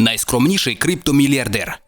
найскромніший криптомільярдер.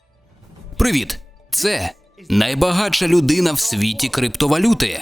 Привіт! Це найбагатша людина в світі криптовалюти.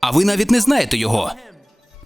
А ви навіть не знаєте його.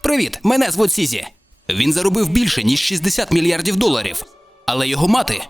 Привіт, мене звуть Сізі. Він заробив більше, ніж 60 мільярдів доларів. Але його мати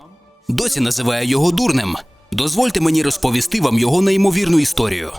досі називає його дурнем. Дозвольте мені розповісти вам його неймовірну історію.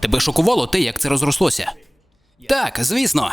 Тебе шокувало те, як це розрослося? Так, звісно.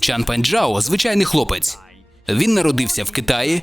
Чан Пенджао звичайний хлопець. Він народився в Китаї,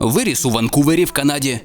виріс у Ванкувері в Канаді,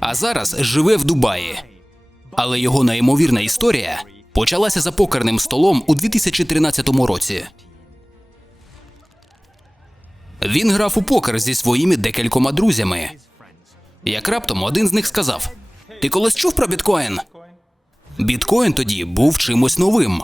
а зараз живе в Дубаї. Але його неймовірна історія почалася за покерним столом у 2013 році. Він грав у покер зі своїми декількома друзями. Як раптом один з них сказав: Ти колись чув про біткоін? Біткоін тоді був чимось новим.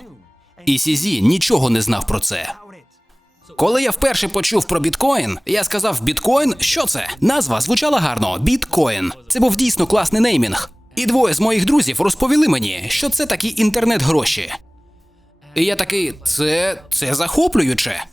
І Сізі нічого не знав про це. Коли я вперше почув про біткоін, я сказав: біткоін, що це? Назва звучала гарно біткоін. Це був дійсно класний неймінг. І двоє з моїх друзів розповіли мені, що це такі інтернет-гроші. І я такий, це, це захоплююче.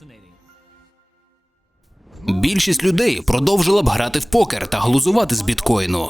Більшість людей продовжила б грати в покер та глузувати з біткоїну.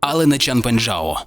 Але не Чан Пенджао.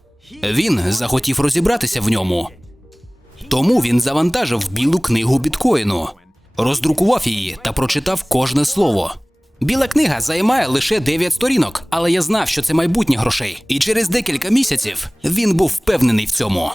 Він захотів розібратися в ньому. Тому він завантажив білу книгу біткоїну, роздрукував її та прочитав кожне слово. Біла книга займає лише 9 сторінок, але я знав, що це майбутнє грошей. І через декілька місяців він був впевнений в цьому.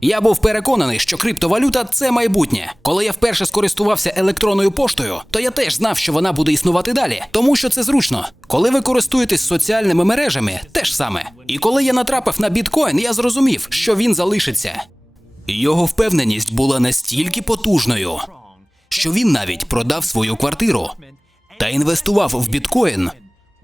Я був переконаний, що криптовалюта це майбутнє. Коли я вперше скористувався електронною поштою, то я теж знав, що вона буде існувати далі, тому що це зручно. Коли ви користуєтесь соціальними мережами, теж саме. І коли я натрапив на біткоін, я зрозумів, що він залишиться. Його впевненість була настільки потужною, що він навіть продав свою квартиру та інвестував в біткоін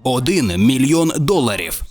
1 мільйон доларів.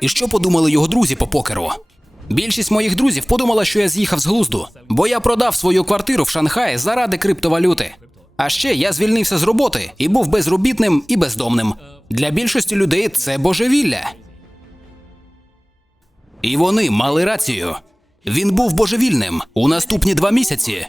І що подумали його друзі по покеру? Більшість моїх друзів подумала, що я з'їхав з глузду, бо я продав свою квартиру в Шанхаї заради криптовалюти. А ще я звільнився з роботи і був безробітним і бездомним. Для більшості людей це божевілля. І вони мали рацію. Він був божевільним. У наступні два місяці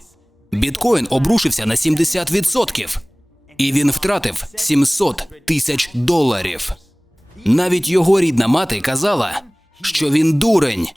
біткоін обрушився на 70%. І він втратив 700 тисяч доларів. Навіть його рідна мати казала, що він дурень,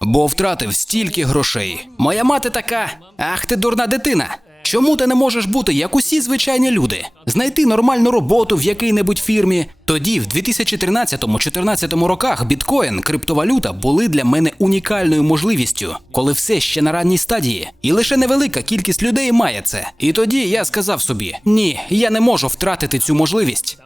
бо втратив стільки грошей. Моя мати така: ах ти дурна дитина. Чому ти не можеш бути як усі звичайні люди? Знайти нормальну роботу в якій-небудь фірмі. Тоді, в 2013-14 роках, біткоін, криптовалюта були для мене унікальною можливістю, коли все ще на ранній стадії, і лише невелика кількість людей має це. І тоді я сказав собі: ні, я не можу втратити цю можливість.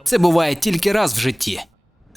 Це буває тільки раз в житті.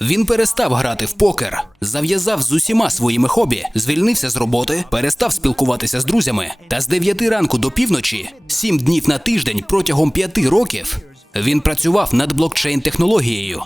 Він перестав грати в покер, зав'язав з усіма своїми хобі, звільнився з роботи, перестав спілкуватися з друзями. Та з 9 ранку до півночі, 7 днів на тиждень протягом 5 років, він працював над блокчейн-технологією.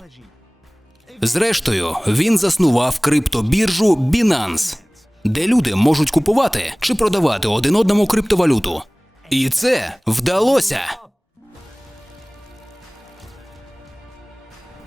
Зрештою, він заснував криптобіржу Binance, де люди можуть купувати чи продавати один одному криптовалюту. І це вдалося.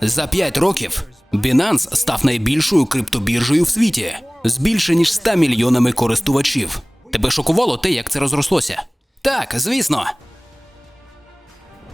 За 5 років Binance став найбільшою криптобіржею в світі з більше ніж 100 мільйонами користувачів. Тебе шокувало те, як це розрослося? Так, звісно.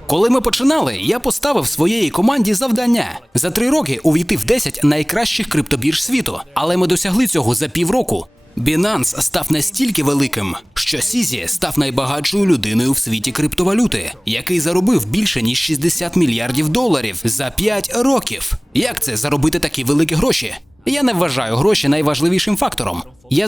Коли ми починали, я поставив своєї команді завдання за три роки увійти в 10 найкращих криптобірж світу, але ми досягли цього за півроку. Binance став настільки великим, що Сізі став найбагатшою людиною в світі криптовалюти, який заробив більше ніж 60 мільярдів доларів за 5 років. Як це заробити такі великі гроші? Я не вважаю гроші найважливішим фактором. Я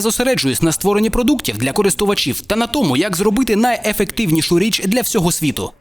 зосереджуюсь на створенні продуктів для користувачів та на тому, як зробити найефективнішу річ для всього світу.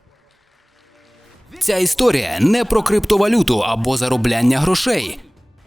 Ця історія не про криптовалюту або заробляння грошей.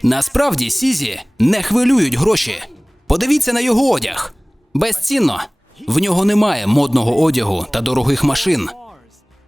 Насправді Сізі не хвилюють гроші. Подивіться на його одяг. Безцінно. В нього немає модного одягу та дорогих машин.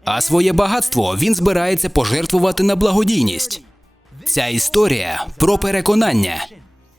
А своє багатство він збирається пожертвувати на благодійність. Ця історія про переконання.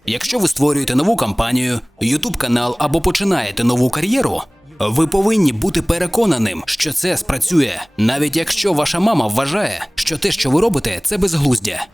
Якщо ви створюєте нову кампанію, YouTube канал або починаєте нову кар'єру, ви повинні бути переконаним, що це спрацює, навіть якщо ваша мама вважає, що те, що ви робите, це безглуздя.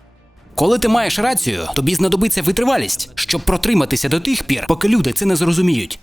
Коли ти маєш рацію, тобі знадобиться витривалість, щоб протриматися до тих пір, поки люди це не зрозуміють.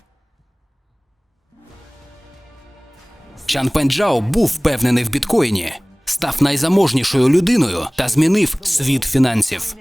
Чан Пенджао був впевнений в біткоїні. Став найзаможнішою людиною та змінив світ фінансів.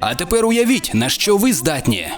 А тепер уявіть, на що ви здатні,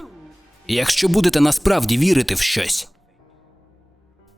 якщо будете насправді вірити в щось.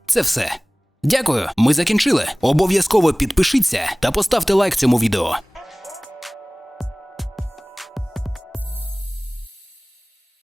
Це все. Дякую, ми закінчили. Обов'язково підпишіться та поставте лайк цьому відео.